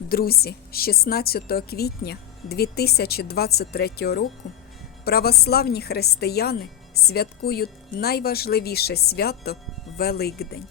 Друзі, 16 квітня 2023 року православні християни святкують найважливіше свято Великдень.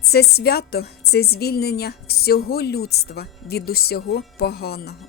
Це свято це звільнення всього людства від усього поганого.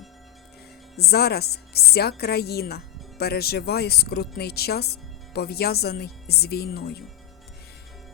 Зараз вся країна переживає скрутний час, пов'язаний з війною.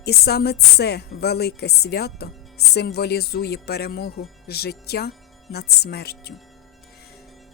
І саме це велике свято символізує перемогу життя над смертю.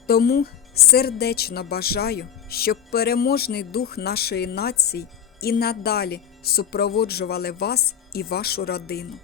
Тому сердечно бажаю, щоб переможний дух нашої нації і надалі супроводжували вас і вашу родину,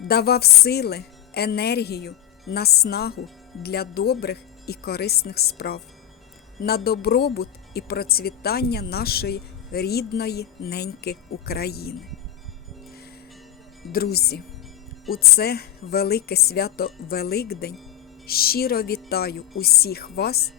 давав сили, енергію, наснагу для добрих і корисних справ, на добробут і процвітання нашої рідної неньки України. Друзі, у це велике свято Великдень щиро вітаю усіх вас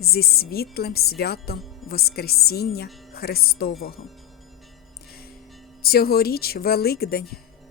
зі світлим святом Воскресіння Христового. Цьогоріч Великдень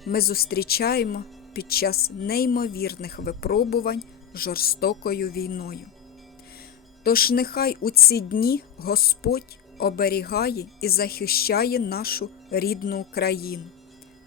ми зустрічаємо під час неймовірних випробувань жорстокою війною. Тож нехай у ці дні Господь оберігає і захищає нашу рідну Україну,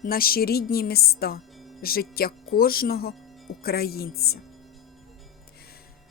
наші рідні міста, життя кожного українця.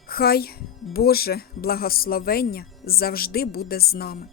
Хай Боже благословення завжди буде з нами.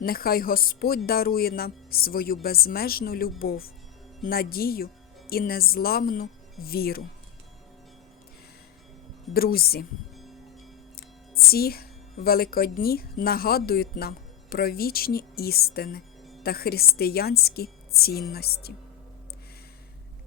Нехай Господь дарує нам свою безмежну любов, надію і незламну віру. Друзі, ці великодні нагадують нам про вічні істини та християнські цінності.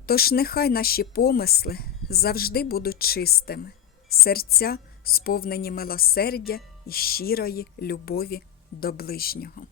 Тож нехай наші помисли завжди будуть чистими, серця сповнені милосердя і щирої любові до ближнього,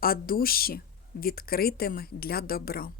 а душі відкритими для добра.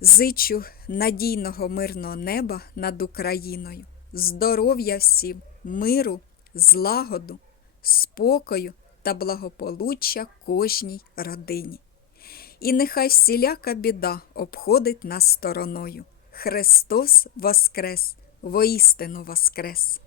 Зичу надійного мирного неба над Україною, здоров'я всім, миру, злагоду, спокою та благополуччя кожній родині. І нехай всіляка біда обходить нас стороною. Христос Воскрес, воістину Воскрес!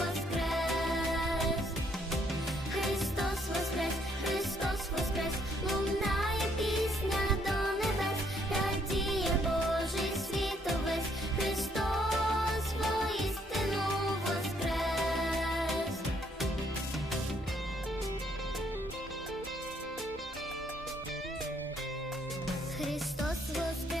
Христос воскрес,